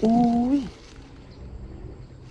โอ้ย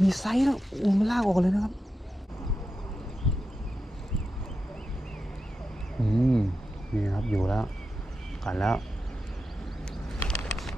มีไซส์แล้วโอ้มันลากออกเลยนะครับ อืม นี่ครับอยู่แล้ว กัดแล้ว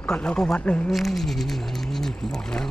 กัดแล้วก็วัดเลยนี่ไงผมบอกแล้ว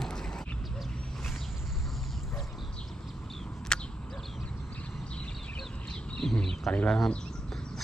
อืมกัดอีกแล้วครับ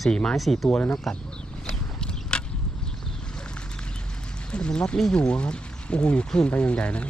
สี่ไม้สี่ตัวแล้วนะกัดแต่มันวัดไม่อยู่ครับโอ้โหคลื่นไปย่างใหญ่นะ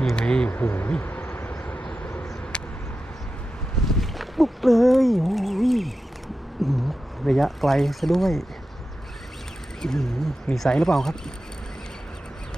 นี่ไงโอ้โหบุกเลยโอ้ยอื้อหือระยะไกลซะด้วยมีไซส์หรือเปล่าครับ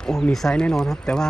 โอ้มีไซส์แน่นอนครับ แต่ว่า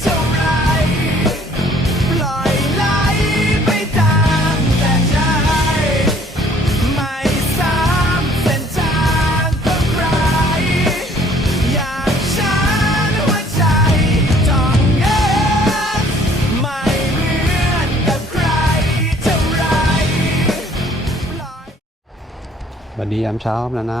วันนี้ยามเช้าครับนะนะ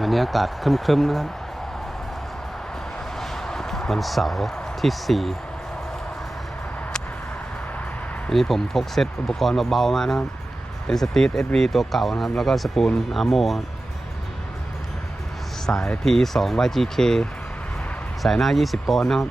วันนี้อากาศครึ้มๆนะครับ วันเสาร์ที่สี่วันนี้ผมพกเซตอุปกรณ์เบาๆมานะครับ เป็นสตรีท SV ตัวเก่านะครับ แล้วก็สปูลอาร์โมสาย PE 2 YGK สายหน้า 20 ปอนด์นะครับ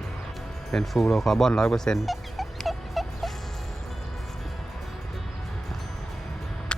เป็นฟูลโลคาร์บอน 100%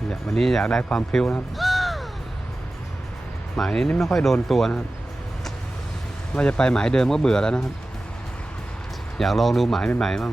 อยากวันนี้อยากได้ความพริ้วนะครับ หมายนี้ไม่ค่อยโดนตัวนะครับ ว่าจะไปหมายเดิมก็เบื่อแล้วนะครับ อยากลองดูหมายใหม่ๆบ้าง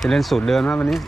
จะเล่นสูตรเดิมนะครับวันนี้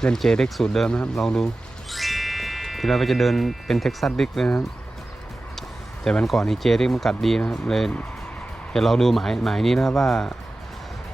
เล่นเจเด็กสูตรเดิมนะครับ ลองดู ทีแรกว่าจะเดินเป็นเท็กซัสบิ๊กเลยนะครับ แต่วันก่อนนี้เจเด็กมันกัดดีนะครับเลย จะลองดูหมายหมายนี้นะครับว่า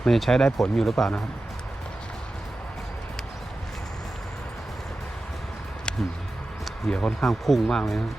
มันจะใช้ได้ผลอยู่หรือเปล่านะครับเหยื่อค่อนข้างพุ่งมากเลยนะครับ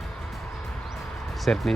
เซตนี้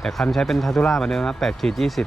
แต่คันใช้เป็นทาตุล่าเหมือนเดิมครับ8ขีด20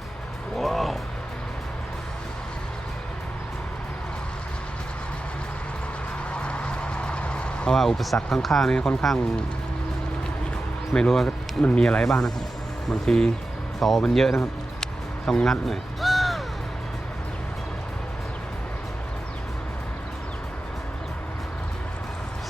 เพราะว่าอุปสรรคข้างๆนี่ค่อนข้าง ไม่รู้ว่ามันมีอะไรบ้างนะครับ บางที ตอมันเยอะนะครับ ต้องงัดหน่อย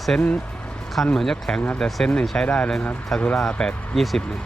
เซนคันเหมือนจะแข็งครับ แต่เซนเนี่ยใช้ได้เลยครับทาทูล่าแปดยี่สิบเนี่ย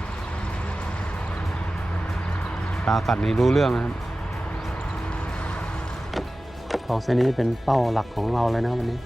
ตากัดนี่รู้เรื่องนะครับของเส้นนี้เป็นเป้าหลักของเราเลยนะครับวันนี้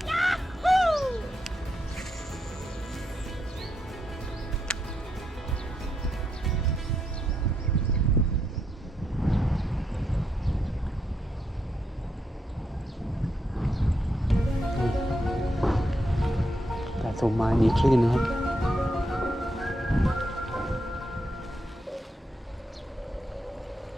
แต่ส่งมามีคลื่นนะครับ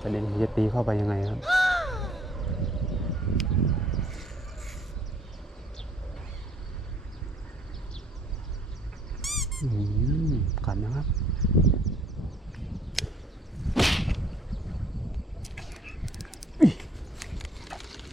ประเด็นจะตีเข้าไปยังไงครับอืมกัดนะครับ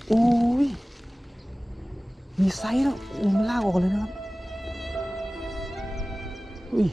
โอ้ย มีไซส์แล้วโอ้มันลากออกเลยนะครับ อุ้ย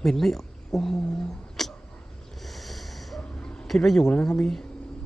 เบ็นไม่โอ้คิดว่าอยู่แล้วนะครับพี่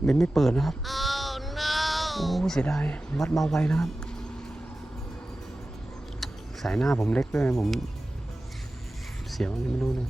เบ็นไม่เปิดนะครับ โอ้เสียดายวัดเบาไปนะครับ สายหน้าผมเล็กด้วยผม เสียวอะไรไม่รู้นะ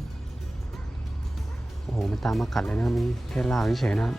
โอ้โหมันตามมากัดเลยนะครับนี่แค่ลากเฉยๆนะครับ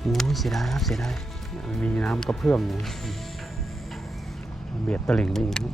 โอ้ยเสียดายครับเสียดาย มีน้ำกระเพื่อมอยู่เบียดตะหลิงไปอีกครับ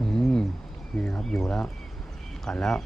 อืม นี่ครับอยู่แล้ว กัดแล้ว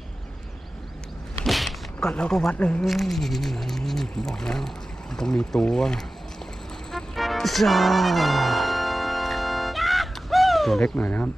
กัดแล้วก็วัดเลยนี่ไงผมบอกแล้วมันต้องมีตัวจ้า ตัวเล็กหน่อยนะครับ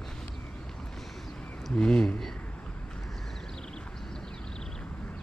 นี่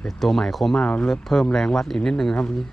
เป็นตัวใหม่โคม่าเริ่มเพิ่มแรงวัดอีกนิดนึงนะครับเมื่อกี้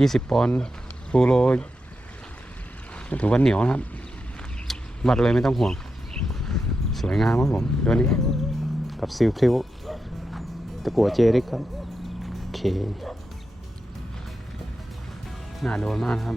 ยี่สิบปอนด์ฟูโรถือว่าเหนียวนะครับ วัดเลยไม่ต้องห่วง สวยงามครับผมตัวนี้ กับซิลพริ้วตะกัวเจริกครับ โอเค น่าโดนมากครับ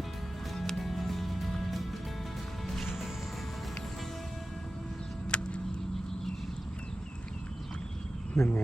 นั่นไง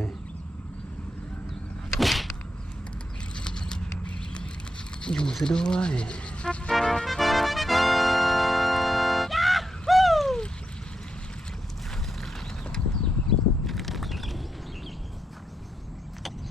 อยู่ซะด้วย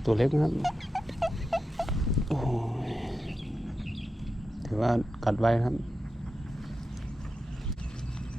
ตัวเล็กนะครับ โอ้ยถือว่ากัดไว้ครับ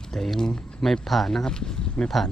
แต่ยังไม่ผ่านนะครับ ไม่ผ่าน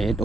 ISO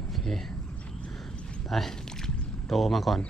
โอเค ไป โตมาก่อน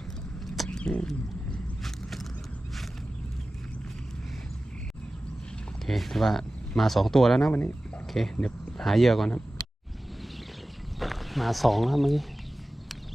โอเคถือว่ามาสองตัวแล้วนะวันนี้ โอเค เดี๋ยวหาเหยื่อก่อนครับ มาสองแล้วเมื่อกี้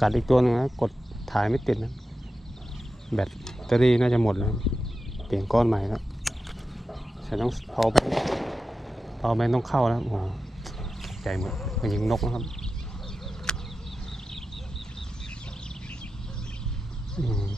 กัดอีกตัวหนึงนะ กดถ่ายไม่ติดนะ แบตเตอรี่น่าจะหมดแล้ว เปลี่ยนก้อนใหม่แล้วฉันต้องพอไปพอไปต้องเข้าแล้วโอ้ใจหมดมันยิงนกนะครับ อืม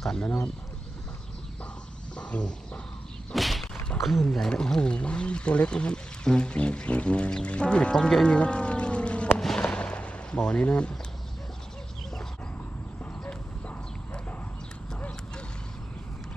กัดแล้วนะครับโอ้คลื่นใหญ่แล้วโอ้โหตัวเล็กนะครับนี่เด็กต้องเยอะจริงครับบ่อนี้นะครับ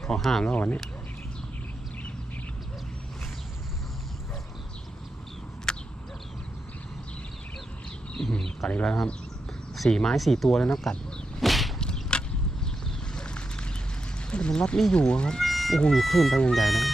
ขอห้ามแล้ววันนี้กัดอีกแล้วครับสี่ไม้สี่ตัวแล้วนะกัด แต่ มันรัดไม่อยู่ครับ โอ้โหคลื่นไปยังใหญ่นะ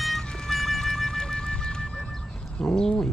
โอ้ย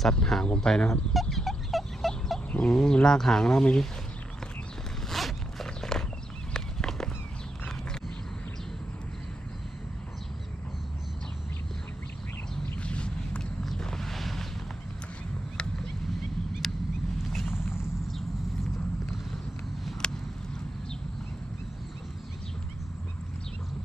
สัดหางผมไปนะครับ อ๋อ มันลากหางแล้วเมื่อกี้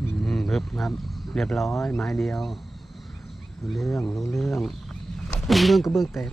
อืมเรียบครับ เรียบร้อยไม้เดียวรู้เรื่องรู้เรื่องรู้เรื่องกระเบื้องแตก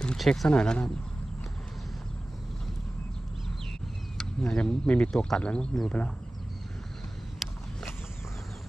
ต้องเช็คซะหน่อยแล้วนะน่าจะไม่มีตัวกัดแล้วนะดูไปแล้ว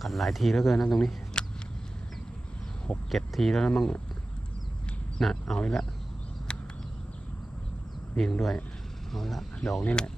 กัดหลายทีแล้วเกินนะตรงนี้หกเจ็ดทีแล้วนะมั้งน่ะเอาอีกแล้ว ยิงด้วย เอาละดอกนี่แหละ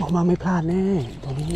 ออกมาไม่พลาดแน่ตรงนี้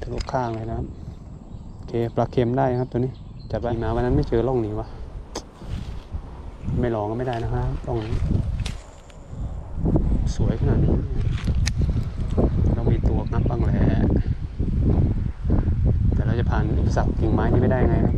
ทะลุข้างเลยนะครับโอเคปลาเค็มได้ครับตัวนี้จัดไปมาวันนั้นไม่เจอร่องนี้วะไม่ลองก็ไม่ได้นะครับร่องนี้ สวยขนาดนี้ต้องมีตัวงับบ้างแหละแต่เราจะผ่านอุปสรรคกิ่งไม้นี้ไม่ได้ไงครับ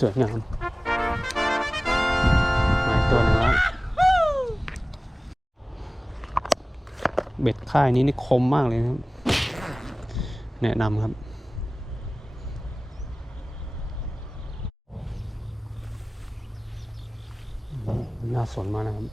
สวยงามหมายตัวนึงแล้วเบ็ดค่ายนี้นี่คมมากเลยครับ แนะนำครับ น่าสนมากนะครับ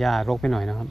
หญ้ารกไปหน่อยนะครับ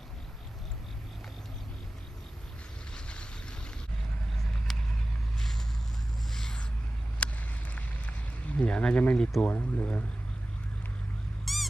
อย่าน่าจะไม่มีตัวนะเหลือ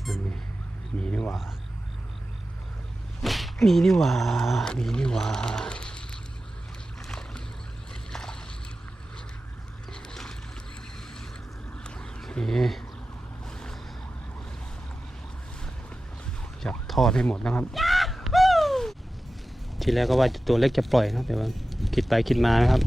นั่มีนี่หว่า มีนี่หว่า มีนี่หว่าโอเค จับ ทอดให้หมดนะครับ ทีแรกก็ว่าตัวเล็กจะปล่อยนะแต่ว่าคิดไปคิดมานะครับ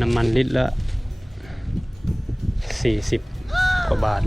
น้ำมันลิตรละสี่สิบกว่าบาท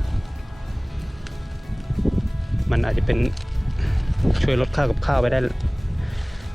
มันอาจจะเป็นช่วยลดค่ากับข้าวไปได้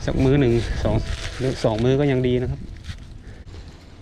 สักมื้อหนึ่งสองหรือสองมื้อก็ยังดีนะครับ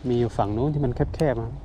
มีอยู่ฝั่งนู้นที่มันแคบๆนะครับ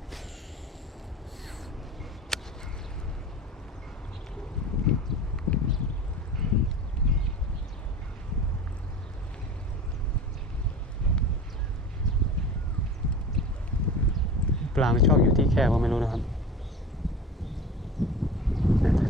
างชอบอยู่ที่แคบก็ไม่รู้นะครับ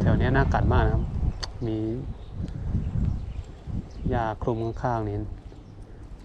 แถวเนี้ยน่ากัดมากนะครับ มีหญ้าคลุมข้างๆนี่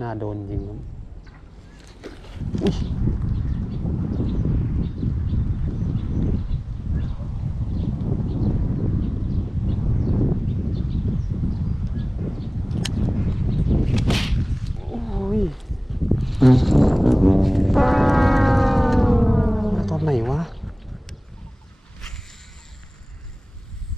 น่าโดนจริงครับ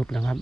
บึบนะครับ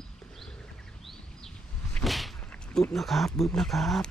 บึบนะครับบึบนะครับ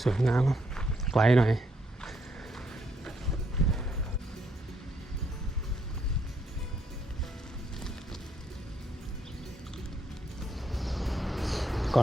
สวยงามครับไกลหน่อย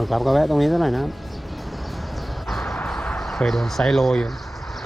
อนกลับก็แวะตรงนี้สักหน่อยนะครับ เคยโดนไซโลอยู่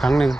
ครั้งหนึ่ง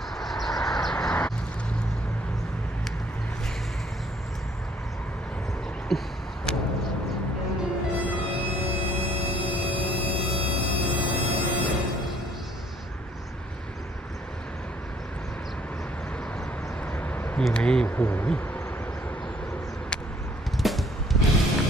นี่ไงโอ้โห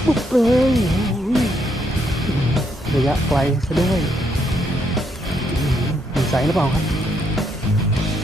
ปุ๊บเลย ระยะไกลซะด้วยอืมมีไซส์หรือเปล่าครับ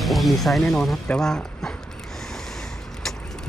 โอ้มีไซส์แน่นอนครับ แต่ว่า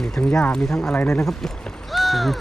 มีทั้งหญ้ามีทั้งอะไรเลยนะครับอืม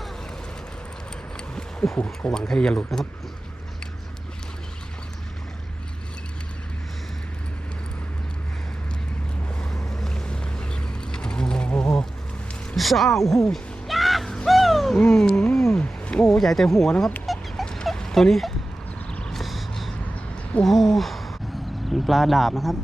โอ้โหก็หวังแค่อย่าหลุดนะครับโอ้โหซาโอ้โหอืมโอ้ใหญ่แต่หัวนะครับ ตัวนี้ โอ้โหเป็นปลาดาบนะครับ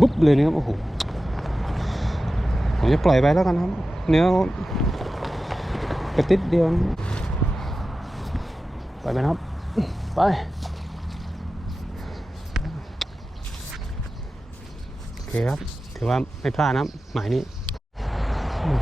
บุ๊บเลยนะครับโอ้โหผมจะปล่อยไปแล้วกันครับ เนื้อกระติดเดียวปล่อยไปนะครับ ไปโอเคครับ ถือว่าไม่พลาดนะหมายนี้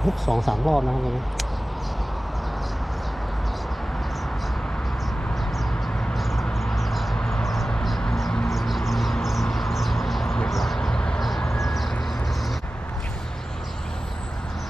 ฮุกสองสามรอบนะครับ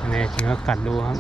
นี้ไหนวะแน่จริงก็กัดดูครับ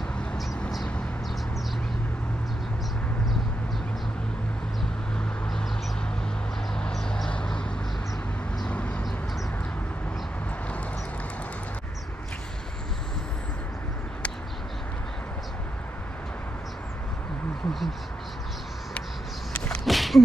อื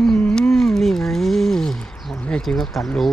มนี่ไงบอกแน่จริงก็กัดดู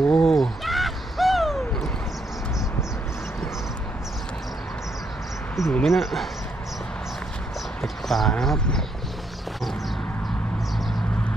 อยู่ไหมนะเป็ดป่านะครับ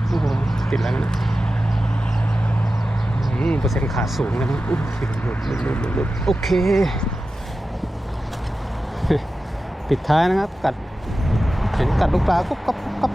โอ้โหติดแล้วนะอืมเปอร์เซ็นต์ขาดสูงแล้วนะอุ๊ยหลุดหลุดหลุดหลุดหลุดโอเค ปิดท้ายนะครับ กัด เห็นกัดลูกปลากุ๊บกับกุ๊บกับ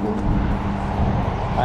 ไป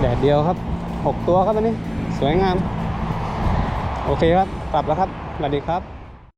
แดดเดียวครับหกตัวครับวันนี้ สวยงาม โอเคครับกลับแล้วครับ สวัสดีครับ